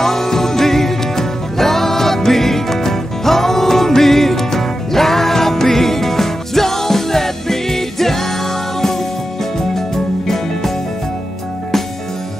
hold me, love me, hold me, love me, don't let me down.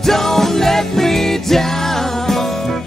Don't let me down.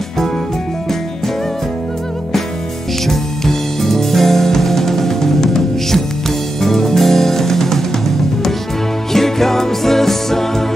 Here comes the sun.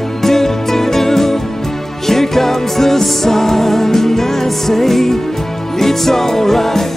it's alright.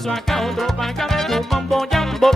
paso acá, otro para acá, mambo jambo,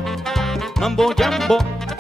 mambo jambo.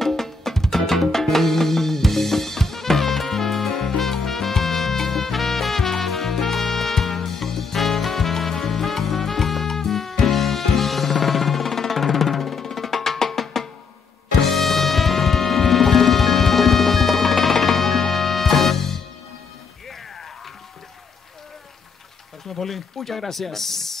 Muchas gracias.